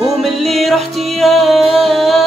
وملي رحت ياما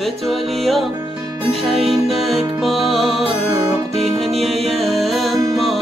فتوى ليا محاينا كبار رقدي هنيا ياما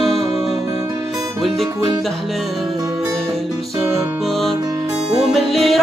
ولدك ولد حلال وصبار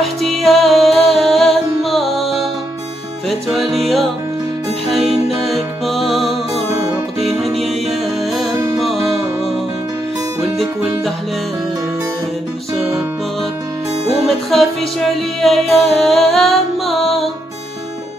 رحت ياما فتوى ليا محاينا كبار رقدي هنيا ياما ولدك ولد حلال وصبار وما تخافيش عليا ياما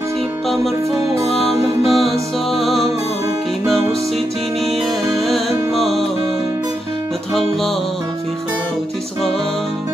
تبقى مرفوعة مهما صار كيما وصيتيني ياما نتهلا في خاوتي صغار.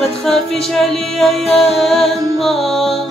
وما تخافيش عليا ياما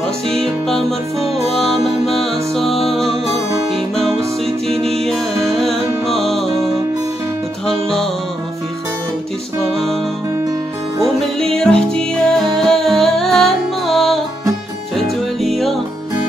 راسي يبقى مرفوع مهما صار كيما وصيتيني ياما نتهلا في خاوتي صغار. وملي رحت ياما فاتوا عليا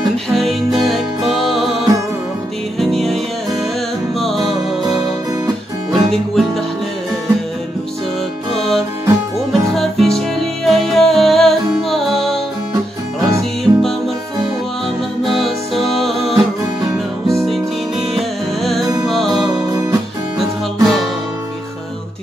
محاينا كبار رقدي هنيا ياما ولدك ولد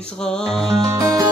Israël.